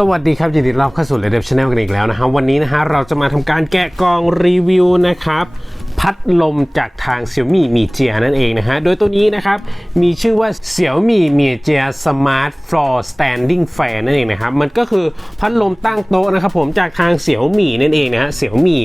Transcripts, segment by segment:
สวัสดีครับยินดีต้อนรับเข้าสู่ Red Dev Channel กันอีกแล้วนะฮะวันนี้นะฮะเราจะมาทำการแกะกล่องรีวิวนะครับ พัดลมจากทาง Xiaomi Mi Jia นั่นเองนะฮะ โดยตัวนี้นะครับ มีชื่อว่า Xiaomi Mi Jia Smart Floor Standing Fan นั่นเองนะครับ มันก็คือพัดลมตั้งโต๊ะนะครับผมจากทาง Xiaomi นั่นเองนะฮะ Xiaomi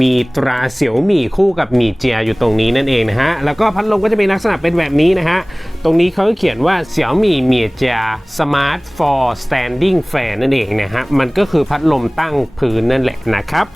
มีตราเสี่ยวหมี่คู่กับหมี่เจียอยู่ตรงนี้นั่นเองนะฮะ แล้วก็พัดลมก็จะเป็นลักษณะเป็นแบบนี้นะฮะ ตรงนี้เขาก็เขียนว่าเสี่ยวหมี่หมี่เจีย Smart for Standing Fan นั่นเองนะฮะ มันก็คือพัดลมตั้งพื้นนั่นแหละนะครับ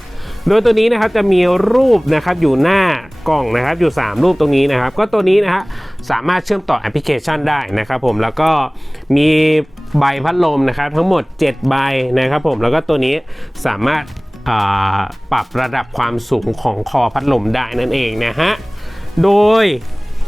โดยตัวนี้นะครับจะมีรูปนะครับอยู่หน้ากล่องนะครับอยู่ 3 รูปตรงนี้นะครับ ก็ตัวนี้นะฮะสามารถเชื่อมต่อแอปพลิเคชันได้นะครับผม แล้วก็มีใบพัดลมนะครับทั้งหมด 7 ใบนะครับผม แล้วก็ตัวนี้สามารถ ปรับระดับความสูงของคอพัดลมได้นั่นเองนะฮะ โดย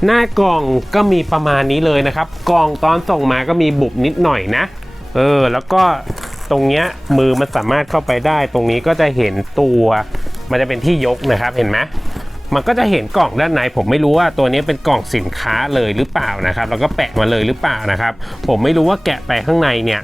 หน้ากล่องก็มีประมาณนี้เลยนะครับ กล่องตอนส่งมาก็มีบุบนิดหน่อยนะ เออ แล้วก็ตรงเนี้ยมือมันสามารถเข้าไปได้ ตรงนี้ก็จะเห็นตัว มันจะเป็นที่ยกนะครับ เห็นไหมมันก็จะเห็นกล่องด้านใน ผมไม่รู้ว่าตัวนี้เป็นกล่องสินค้าเลยหรือเปล่านะครับ แล้วก็แปะมาเลยหรือเปล่านะครับ ผมไม่รู้ว่าแกะไปข้างในเนี่ย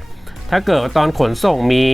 ถ้าเกิดตอนขนส่งมี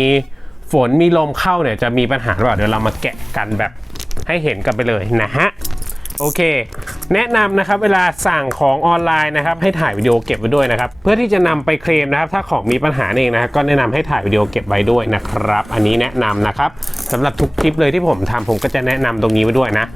ฝนมีลมเข้าเนี่ยจะมีปัญหาหรือเปล่าเดี๋ยวเรามาแกะกันแบบให้เห็นกันไปเลยนะฮะโอเค แนะนำนะครับเวลาสั่งของออนไลน์นะครับให้ถ่ายวิดีโอเก็บไว้ด้วยนะครับ เพื่อที่จะนำไปเคลมนะครับ ถ้าของมีปัญหาเองนะครับก็แนะนำให้ถ่ายวิดีโอเก็บไว้ด้วยนะครับ อันนี้แนะนำนะครับสำหรับทุกคลิปเลยที่ผมทำผมก็จะแนะนำตรงนี้ไว้ด้วยนะ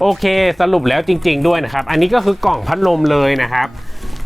โอเค สรุปแล้วจริง ๆ ด้วยนะครับ อันนี้ก็คือกล่องพัดลมเลยนะครับ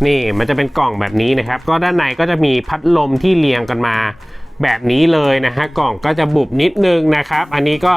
นี่มันจะเป็นกล่องแบบนี้นะครับ ก็ด้านในก็จะมีพัดลมที่เรียงกันมา แบบนี้เลยนะฮะกล่องก็จะบุบนิดนึงนะครับ อันนี้ก็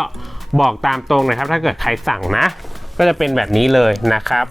บอกตามตรงนะครับ ถ้าเกิดใครสั่งนะ ก็จะเป็นแบบนี้เลยนะครับ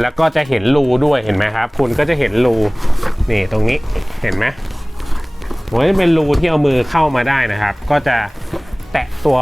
แล้วก็จะเห็นรูด้วยเห็นไหมครับ คุณก็จะเห็นรูนี่ตรงนี้เห็นไหมมันก็จะเป็นรูที่เอามือเข้ามาได้นะครับ ก็จะแตะตัว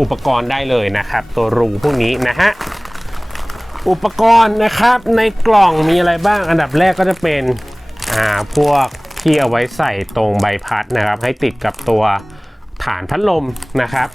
อุปกรณ์ได้เลยนะครับ ตัวรูพวกนี้นะฮะอุปกรณ์นะครับในกล่องมีอะไรบ้างอันดับแรกก็จะเป็นอ่าพวก ที่เอาไว้ใส่ตรงใบพัดนะครับ ให้ติดกับตัวฐานพัดลมนะครับ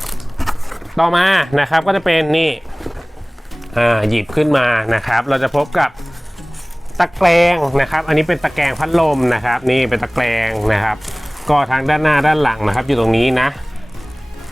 ต่อมานะครับก็จะเป็นนี่หยิบขึ้นมานะครับ เราจะพบกับตะแกรงนะครับ อันนี้เป็นตะแกรงพัดลมนะครับ นี่เป็นตะแกรงนะครับ ก็ทั้งด้านหน้าด้านหลังนะครับ อยู่ตรงนี้นะ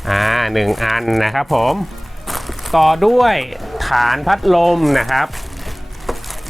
อ่าหนึ่งอันนะครับผมต่อด้วยฐานพัดลมนะครับ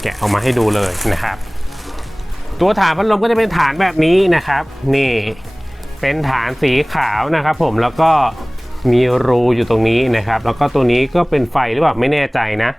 แกะออกมาให้ดูเลยนะครับ ตัวฐานพัดลมก็จะเป็นฐานแบบนี้นะครับ นี่เป็นฐานสีขาวนะครับผมแล้วก็มีรูอยู่ตรงนี้นะครับ แล้วก็ตัวนี้ก็เป็นไฟหรือเปล่าไม่แน่ใจนะ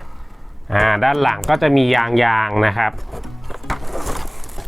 อ่าด้านหลังก็จะมียางยางนะครับ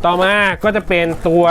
ต่อมาก็จะเป็นตัว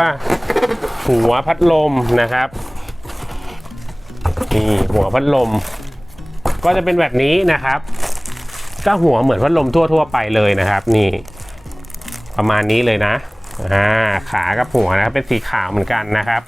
หัวพัดลมนะครับนี่หัวพัดลม ก็จะเป็นแบบนี้นะครับ ก็หัวเหมือนพัดลมทั่ว ๆ ไปเลยนะครับ นี่ ประมาณนี้เลยนะ อ่าขากับหัวนะครับเป็นสีขาวเหมือนกันนะครับ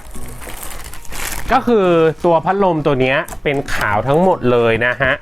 ก็คือตัวพัดลมตัวนี้เป็นขาวทั้งหมดเลยนะฮะ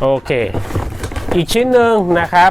โอเค อีกชิ้นหนึ่งนะครับ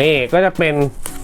นี่ก็จะเป็น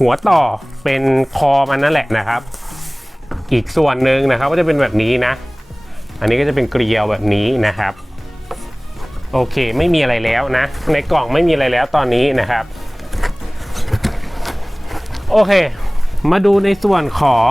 หัวต่อเป็นคอมันนั่นแหละนะครับ อีกส่วนหนึ่งนะครับก็จะเป็นแบบนี้นะ อันนี้ก็จะเป็นเกลียวแบบนี้นะครับ โอเคไม่มีอะไรแล้วนะ ในกล่องไม่มีอะไรแล้วตอนนี้นะครับ โอเค มาดูในส่วนของ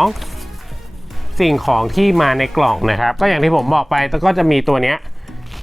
สิ่งของที่มาในกล่องนะครับ ก็อย่างที่ผมบอกไปก็จะมีตัวเนี้ย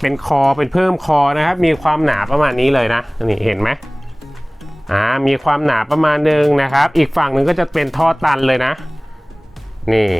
เป็นคอเป็นเพิ่มคอนะครับ มีความหนาประมาณนี้เลยนะนี่เห็นไหมอ่ามีความหนาประมาณนึงนะครับ อีกฝั่งหนึ่งก็จะเป็นท่อตันเลยนะ นี่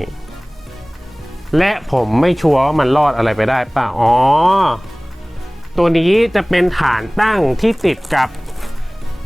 และผมไม่ชัวร์ว่ามันรอดอะไรไปได้ป่ะอ๋อ ตัวนี้จะเป็นฐานตั้งที่ติดกับ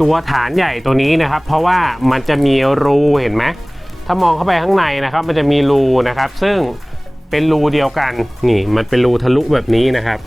ตัวฐานใหญ่ตัวนี้นะครับ เพราะว่ามันจะมีรูเห็นไหมถ้ามองเข้าไปข้างในนะครับ มันจะมีรูนะครับ ซึ่งเป็นรูเดียวกันนี่ มันเป็นรูทะลุแบบนี้นะครับ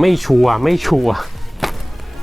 ไม่ชัวร์ไม่ชัวร์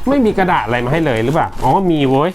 ไม่มีกระดาษอะไรมาให้เลยหรือเปล่าอ๋อมีเว้ย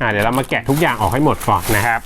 อ่าเดี๋ยวเรามาแกะทุกอย่างออกให้หมดก่อนนะครับ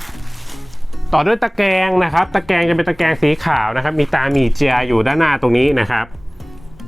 ต่อด้วยตะแกรงนะครับ ตะแกรงจะเป็นตะแกรงสีขาวนะครับ มีตาหมีเจียอยู่ด้านหน้าตรงนี้นะครับ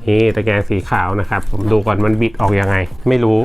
นี่ตะแกรงสีขาวนะครับ ผมดูก่อนมันบิดออกยังไง ไม่รู้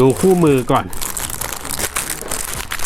ดูคู่มือก่อน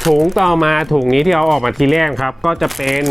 ถุงต่อมาถุงนี้ที่เอาออกมาทีแรกครับ ก็จะเป็น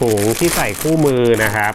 ถุงที่ใส่คู่มือนะครับ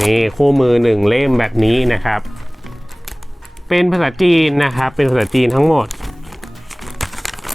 นี่คู่มือหนึ่งเล่มแบบนี้นะครับ เป็นภาษาจีนนะครับ เป็นภาษาจีนทั้งหมด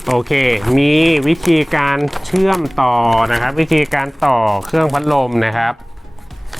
โอเค มีวิธีการเชื่อมต่อนะครับ วิธีการต่อเครื่องพัดลมนะครับ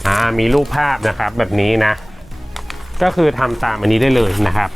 อ่ามีรูปภาพนะครับแบบนี้นะ ก็คือทำตามอันนี้ได้เลยนะครับ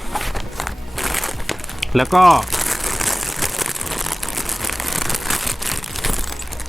แล้วก็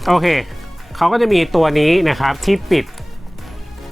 โอเคเขาก็จะมีตัวนี้นะครับที่ปิด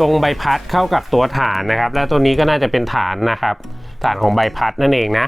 ตรงใบพัดเข้ากับตัวฐานนะครับ แล้วตัวนี้ก็น่าจะเป็นฐานนะครับ ฐานของใบพัดนั่นเองนะ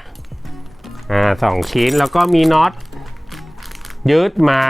อ่าสองชิ้นแล้วก็มีน็อตยึดมา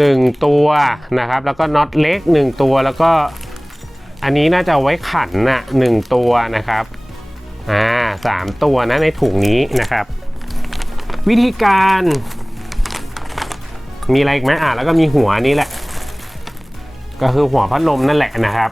1 ตัวนะครับ แล้วก็น็อตเล็ก 1 ตัวแล้วก็อันนี้น่าจะไว้ขันน่ะหนึ่งตัวนะครับอ่าสามตัวนะในถุงนี้นะครับ วิธีการมีอะไรอีกไหมอ่าแล้วก็มีหัวนี้แหละ ก็คือหัวพัดลมนั่นแหละนะครับ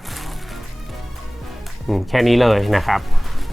อืมแค่นี้เลยนะครับ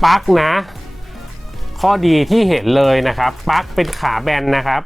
ปลั๊กนะ ข้อดีที่เห็นเลยนะครับปลั๊กเป็นขาแบนนะครับ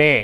นี่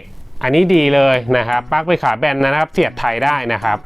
อันนี้ดีเลยนะครับปลั๊กเป็นขาแบนนะครับ เสียบไทยได้นะครับ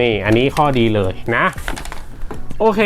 นี่อันนี้ข้อดีเลยนะ โอเค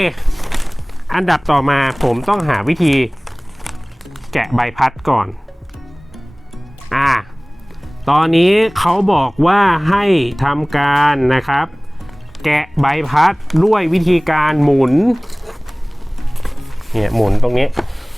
อันดับต่อมาผมต้องหาวิธี แกะใบพัดก่อน อ่า ตอนนี้เขาบอกว่าให้ทำการนะครับ แกะใบพัดด้วยวิธีการหมุน เนี่ยหมุนตรงนี้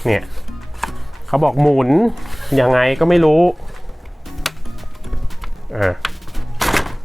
เนี่ยเขาบอกหมุนยังไงก็ไม่รู้ อ่า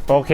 โอเค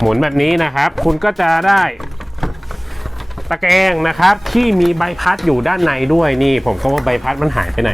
หมุนแบบนี้นะครับ คุณก็จะได้ ตะแกรงนะครับ ที่มีใบพัดอยู่ด้านในด้วยนี่ ผมก็ว่าใบพัดมันหายไปไหน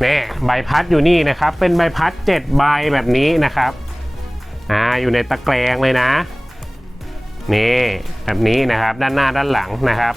แน่ใบพัดอยู่นี่นะครับ เป็นใบพัด7ใบแบบนี้นะครับอ่าอยู่ในตะแกรงเลยนะนี่แบบนี้นะครับด้านหน้าด้านหลังนะครับ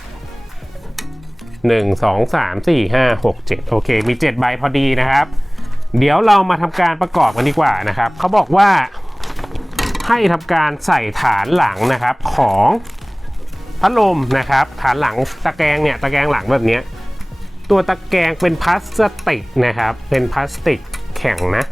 1 2 3 4 5 6 7โอเค มี 7 ใบพอดีนะครับ เดี๋ยวเรามาทำการประกอบกันดีกว่านะครับเขาบอกว่าให้ทำการใส่ฐานหลังนะครับของพัดลมนะครับ ฐานหลังตะแกรงเนี่ยตะแกรงหลังแบบนี้ตัวตะแกรงเป็นพลาสติกนะครับ เป็นพลาสติกแข็งนะ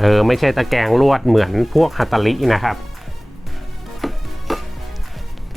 เออไม่ใช่ตะแกรงลวดเหมือนพวกฮัตตลินะครับ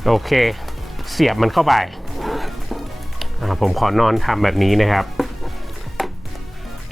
โอเค เสียบมันเข้าไปผมขอนอนทำแบบนี้นะครับ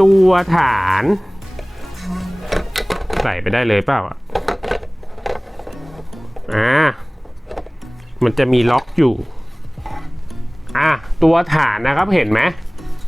ตัวฐาน ใส่ไปได้เลยเปล่าอะอ่ามันจะมีล็อกอยู่ อะตัวฐานนะครับเห็นไหม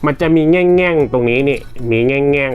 มันจะมีแง่งๆตรงนี้นี่มีแง่ง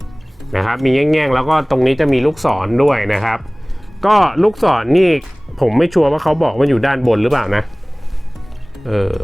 ๆนะครับ มีแง่งๆแล้วก็ตรงนี้จะมีลูกศรด้วยนะครับ ก็ลูกศรนี่ผมไม่ชัวร์ว่าเขาบอกว่าอยู่ด้านบนหรือเปล่านะ เออ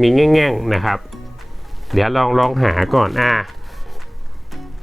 มีแง่งๆนะครับ เดี๋ยวลองลองหาก่อนอ่า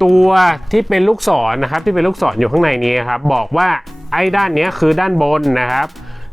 ตัวที่เป็นลูกศรนะครับที่เป็นลูกศรอยู่ข้างในนี้ครับบอกว่าไอ้ด้านนี้คือด้านบนนะครับ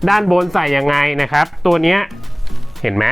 ด้านบนใส่ยังไงนะครับ ตัวเนี้ยเห็นไหม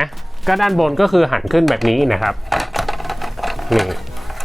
ก็ด้านบนก็คือหันขึ้นแบบนี้นะครับนี่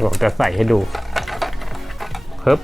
ผมจะใส่ให้ดูปึ๊บ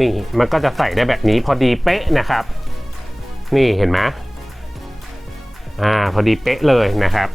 นี่มันก็จะใส่ได้แบบนี้พอดีเป๊ะนะครับ นี่เห็นไหมอ่าพอดีเป๊ะเลยนะครับ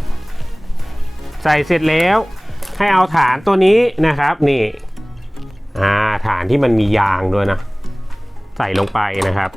ใส่เสร็จแล้ว ให้เอาฐานตัวนี้นะครับนี่อ่าฐานที่มันมียางด้วยนะ ใส่ลงไปนะครับ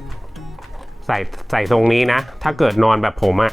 ใส่ใส่ตรงนี้นะ ถ้าเกิดนอนแบบผมอะ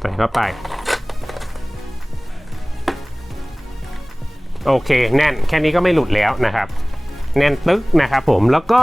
ใส่เข้าไป โอเคแน่นแค่นี้ก็ไม่หลุดแล้วนะครับ แน่นตึกนะครับผมแล้วก็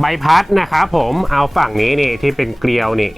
ใบพัดนะครับผมเอาฝั่งนี้นี่ที่เป็นเกลียวนี่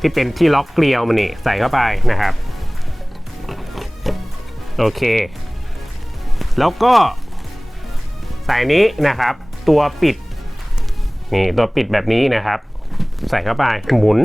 ที่เป็นที่ล็อกเกลียวมันนี่ใส่เข้าไปนะครับ โอเค แล้วก็สายนี้นะครับ ตัวปิด นี่ ตัวปิดแบบนี้นะครับ ใส่เข้าไปหมุน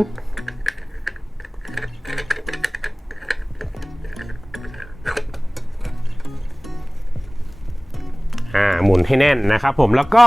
อ่าหมุนให้แน่นนะครับผมแล้วก็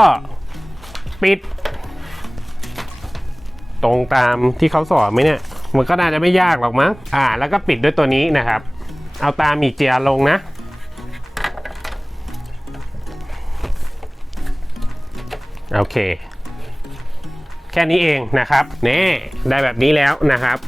ปิด ตรงตามที่เขาสอนไหมเนี่ย มันก็น่าจะไม่ยากหรอกมั้งอ่า แล้วก็ปิดด้วยตัวนี้นะครับ เอาตามีเจียลงนะโอเค แค่นี้เองนะครับนี่ได้แบบนี้แล้วนะครับ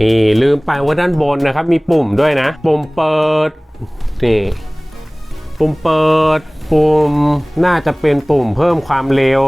นี่ลืมไปว่าด้านบนนะครับ มีปุ่มด้วยนะ ปุ่มเปิดนี่ปุ่มเปิด ปุ่มน่าจะเป็นปุ่มเพิ่มความเร็ว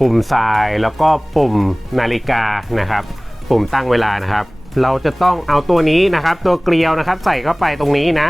ปุ่มสายแล้วก็ปุ่มนาฬิกานะครับ ปุ่มตั้งเวลานะครับ เราจะต้องเอาตัวนี้นะครับ ตัวเกลียวนะครับ ใส่เข้าไปตรงนี้นะ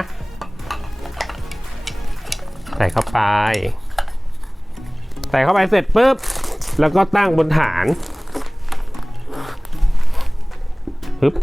ใส่เข้าไป ใส่เข้าไปเสร็จปุ๊บ แล้วก็ตั้งบนฐานปึ๊บ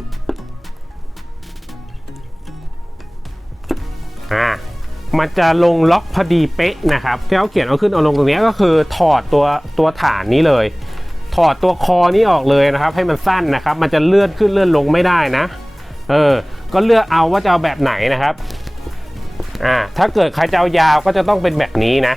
อ่ามันจะลงล็อกพอดีเป๊ะนะครับที่เขาเขียนเอาขึ้นเอาลงตรงนี้ก็คือถอดตัวตัวฐานนี้เลย ถอดตัวคอนี้ออกเลยนะครับ ให้มันสั้นนะครับ มันจะเลื่อนขึ้นเลื่อนลงไม่ได้นะ เออ ก็เลือกเอาว่าจะเอาแบบไหนนะครับ อ่า ถ้าเกิดใครจะเอายาวก็จะต้องเป็นแบบนี้นะ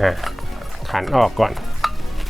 อ่า ขันออกก่อน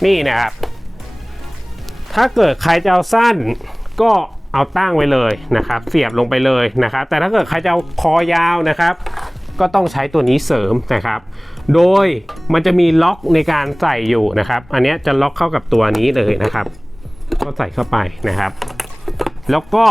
นี่นะครับ ถ้าเกิดใครจะเอาสั้นก็เอาตั้งไว้เลยนะครับ เสียบลงไปเลยนะครับ แต่ถ้าเกิดใครจะเอาคอยาวนะครับ ก็ต้องใช้ตัวนี้เสริมนะครับ โดยมันจะมีล็อกในการใส่อยู่นะครับ อันนี้จะล็อกเข้ากับตัวนี้เลยนะครับ ก็ใส่เข้าไปนะครับ แล้วก็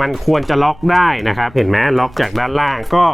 มันควรจะล็อกได้นะครับ เห็นไหมล็อกจากด้านล่างก็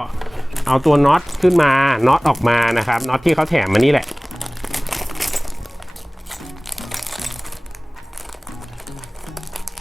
เอาตัวน็อตขึ้นมาน็อตออกมานะครับน็อตที่เขาแถมมานี่แหละ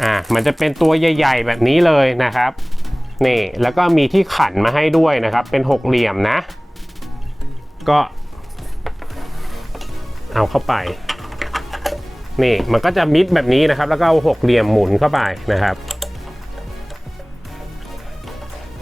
อ่ามันจะเป็นตัวใหญ่ ๆ แบบนี้เลยนะครับ นี่แล้วก็มีที่ขันมาให้ด้วยนะครับ เป็นหกเหลี่ยมนะ ก็ เอาเข้าไป นี่มันก็จะมิดแบบนี้นะครับ แล้วก็เอาหกเหลี่ยมหมุนเข้าไปนะครับ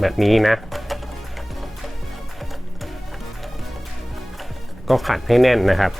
แบบนี้นะ ก็ขันให้แน่นนะครับ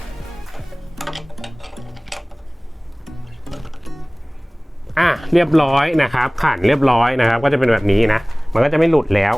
เรียบร้อยนะครับขันเรียบร้อยนะครับ ก็จะเป็นแบบนี้นะ มันก็จะไม่หลุดแล้ว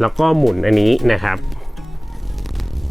แล้วก็หมุนอันนี้นะครับ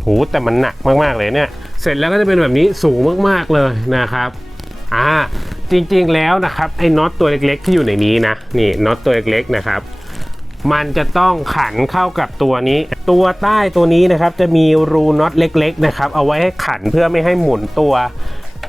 โหแต่มันหนักมากๆเลยเนี่ย เสร็จแล้วก็จะเป็นแบบนี้สูงมากๆเลยนะครับอ่าจริงๆแล้วนะครับไอ้น็อตตัวเล็กๆ ที่อยู่ในนี้นะนี่น็อตตัวเล็กๆนะครับ มันจะต้องขันเข้ากับตัวนี้ ตัวใต้ตัวนี้นะครับจะมีรูน็อตเล็ก ๆ นะครับ เอาไว้ให้ขันเพื่อไม่ให้หมุนตัว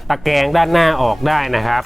ตะแกรงด้านหน้าออกได้นะครับ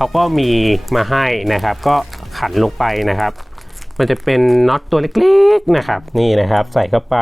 เขาก็มีมาให้นะครับ ก็ขันลงไปนะครับ มันจะเป็นน็อตตัวเล็กๆนะครับ นี่นะครับ ใส่เข้าไป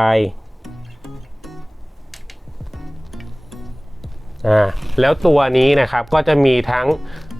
อ่าแล้วตัวนี้นะครับก็จะมีทั้ง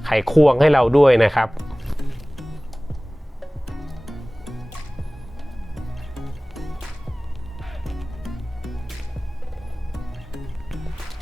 ไขควงให้เราด้วยนะครับ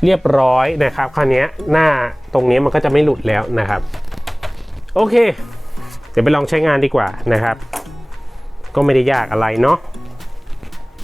เรียบร้อยนะครับ คราวนี้หน้าตรงนี้มันก็จะไม่หลุดแล้วนะครับ โอเค เดี๋ยวไปลองใช้งานดีกว่านะครับ ก็ไม่ได้ยากอะไรเนาะ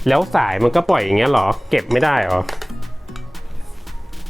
แล้วสายมันก็ปล่อยอย่างเงี้ยเหรอ เก็บไม่ได้เหรอ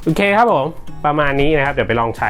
โอเคครับผม ประมาณนี้นะครับ เดี๋ยวไปลองใช้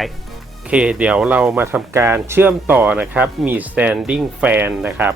โอเค เดี๋ยวเรามาทำการเชื่อมต่อนะครับ มี standing fan นะครับ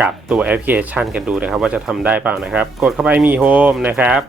กับตัวแอปพลิเคชันกันดูนะครับ ว่าจะทำได้เปล่านะครับ กดเข้าไปมี home นะครับ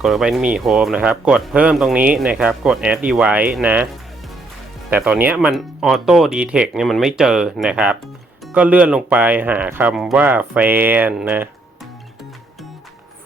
กดเข้าไปมี home นะครับ กดเพิ่มตรงนี้นะครับ กด add device นะ แต่ตอนนี้มัน auto detect เนี่ยมันไม่เจอนะครับ ก็เลื่อนลงไปหาคำว่าแฟนนะ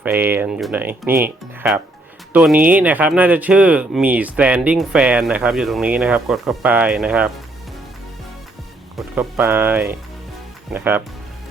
แฟนอยู่ไหนนี่นะครับ ตัวนี้นะครับน่าจะชื่อมี standing fan นะครับ อยู่ตรงนี้นะครับ กดเข้าไปนะครับ กดเข้าไปนะครับ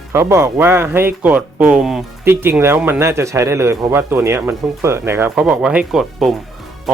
เขาบอกว่าให้กดปุ่มจริงๆแล้วมันน่าจะใช้ได้เลย เพราะว่าตัวนี้มันเพิ่งเปิดนะครับเขาบอกว่าให้กดปุ่ม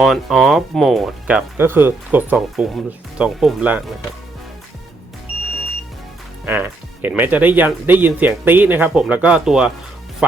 on off mode กับก็คือกด 2 ปุ่ม 2 ปุ่มล่างนะครับ อ่า เห็นไหมจะได้ยันได้ยินเสียงตีนะครับผมแล้วก็ตัวไฟ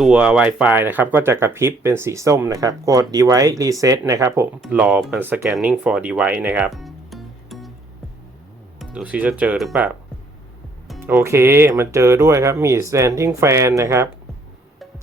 ตัว Wi-Fi นะครับ ก็จะกระพริบเป็นสีส้มนะครับ กด device reset นะครับผมรอมัน scanning for device นะครับ ดูซิจะเจอหรือเปล่า โอเค มันเจอด้วยครับ มี standing fan นะครับ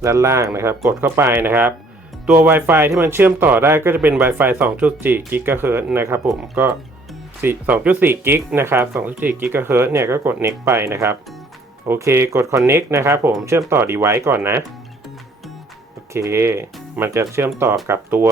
ด้านล่างนะครับ กดเข้าไปนะครับ ตัว Wi-Fi ที่มันเชื่อมต่อได้ก็จะเป็น Wi-Fi 2.4 GHz นะครับผมก็ 2.4 กิกนะครับ 2.4 GHz เฮิรตเนี่ยก็กด next ไปนะครับ โอเค กด connect นะครับผม เชื่อมต่อ device ก่อนนะ โอเค มันจะเชื่อมต่อกับตัว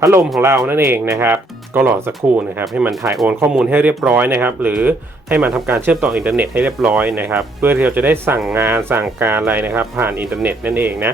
พัดลมของเรานั่นเองนะครับ ก็รอสักครู่นะครับ ให้มันถ่ายโอนข้อมูลให้เรียบร้อยนะครับ หรือให้มันทำการเชื่อมต่ออินเทอร์เน็ตให้เรียบร้อยนะครับ เพื่อที่เราจะได้สั่งงานสั่งการอะไรนะครับ ผ่านอินเทอร์เน็ตนั่นเองนะ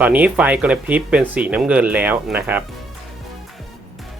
ตอนนี้ไฟกระพริบเป็นสีน้ำเงินแล้วนะครับ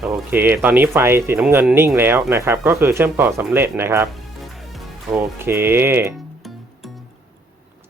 โอเค ตอนนี้ไฟสีน้ำเงินนิ่งแล้วนะครับ ก็คือเชื่อมต่อสำเร็จนะครับ โอเค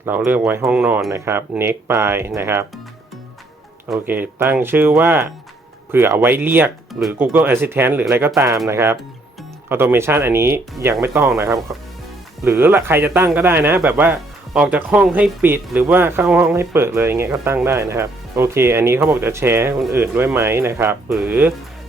เราเลือกไว้ห้องนอนนะครับ next ไปนะครับ โอเค ตั้งชื่อว่าเผื่อเอาไว้เรียกหรือ Google Assistant หรืออะไรก็ตามนะครับออโตเมชันอันนี้ยังไม่ต้องนะครับ หรือใครจะตั้งก็ได้นะ แบบว่า ออกจากห้องให้ปิดหรือว่าเข้าห้องให้เปิดเลยอย่างเงี้ยก็ตั้งได้นะครับ โอเค อันนี้เขาบอกจะแชร์ให้คนอื่นด้วยไหมนะครับ หรือ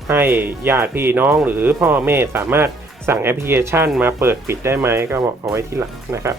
ให้ญาติพี่น้องหรือพ่อแม่สามารถสั่งแอปพลิเคชันมาเปิดปิดได้ไหมก็บอกเอาไว้ที่หลังนะครับ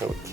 โอเค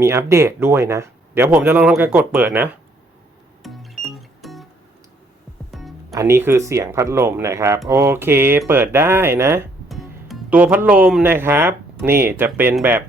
มีอัปเดตด้วยนะ เดี๋ยวผมจะลองทำการกดเปิดนะ อันนี้คือเสียงพัดลมนะครับ โอเคเปิดได้นะ ตัวพัดลมนะครับ นี่จะเป็นแบบ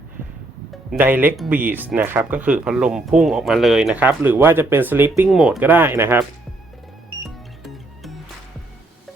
direct beat นะครับ ก็คือพัดลมพุ่งออกมาเลยนะครับ หรือว่าจะเป็น sleeping mode ก็ได้นะครับ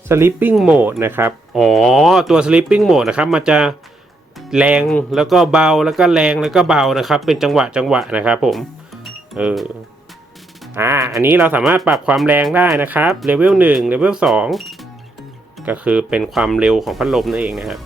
sleeping mode นะครับ อ๋อ ตัว sleeping mode นะครับ มันจะแรงแล้วก็เบาแล้วก็แรงแล้วก็เบานะครับ เป็นจังหวะจังหวะนะครับผม เออ อ่าอันนี้เราสามารถปรับความแรงได้นะครับเลเวล1เลเวล2ก็คือเป็นความเร็วของพัดลมนั่นเองนะครับ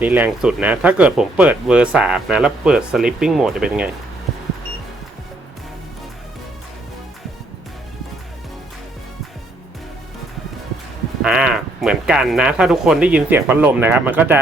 นี่แรงสุดนะ ถ้าเกิดผมเปิดเวอร์สามนะ แล้วเปิด sleeping mode จะเป็นไง อ่า เหมือนกันนะ ถ้าทุกคนได้ยินเสียงพัดลมนะครับ มันก็จะ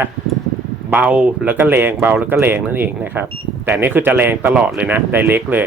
เบาแล้วก็แรง เบาแล้วก็แรงนั่นเองนะครับ แต่นี่คือจะแรงตลอดเลยนะ ไดเ c กเลย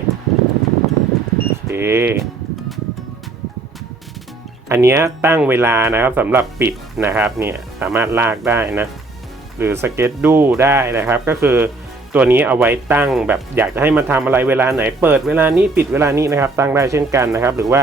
อันนี้ตั้งเวลานะครับสำหรับปิดนะครับเนี่ยสามารถลากได้นะ หรือสเก็ตดูได้นะครับ ก็คือตัวนี้เอาไว้ตั้งแบบอยากจะให้มันทำอะไรเวลาไหน เปิดเวลานี้ปิดเวลานี้นะครับ ตั้งได้เช่นกันนะครับ หรือว่า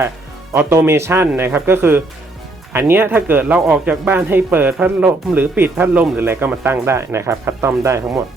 ออโตเมชันนะครับก็คืออันนี้ถ้าเกิดเราออกจากบ้านให้เปิดพัดลมหรือปิดพัดลมหรืออะไรก็มาตั้งได้นะครับคัสตอมได้ทั้งหมด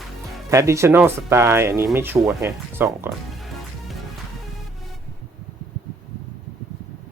traditional style อันนี้ไม่ชัวร์ฮะส่องก่อน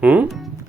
หืม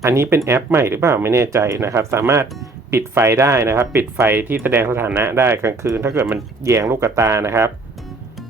อันนี้เป็นแอปใหม่หรือเปล่าไม่แน่ใจนะครับ สามารถปิดไฟได้นะครับ ปิดไฟที่แสดงสถานะได้กลางคืน ถ้าเกิดมันแยงลูกตานะครับ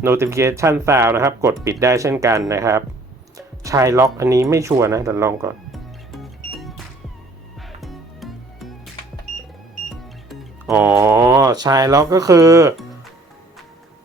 notification sound นะครับ กดปิดได้เช่นกันนะครับ ชายล็อกอันนี้ไม่ชัวร์นะแต่ลองก่อน อ๋อชายล็อกก็คือ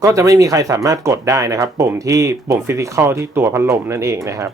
ก็จะไม่มีใครสามารถกดได้นะครับ ปุ่มที่ปุ่มฟิสิกอลที่ตัวพัดลมนั่นเองนะครับ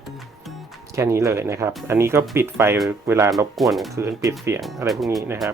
แค่นี้เลยนะครับ อันนี้ก็ปิดไฟเวลารบกวนคืนปิดเสียงอะไรพวกนี้นะครับ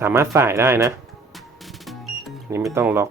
สามารถใส่ได้นะอันนี่ไม่ต้องล็อก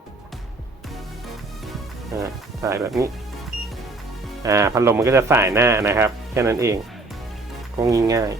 อ่าใส่แบบนี้อ่าพัดลมมันก็จะใส่หน้านะครับ แค่นั้นเองก็ง่าย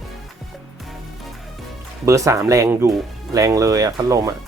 ๆเบอร์สามแรงอยู่แรงเลยอะพัดลมอะ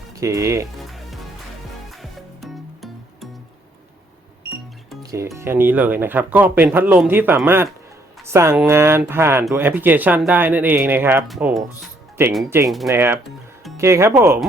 โอเค แค่นี้เลยนะครับ ก็เป็นพัดลมที่สามารถสั่งงานผ่านตัวแอปพลิเคชันได้นั่นเองนะครับ โอ้เจ๋งจริงนะครับ โอเคครับผม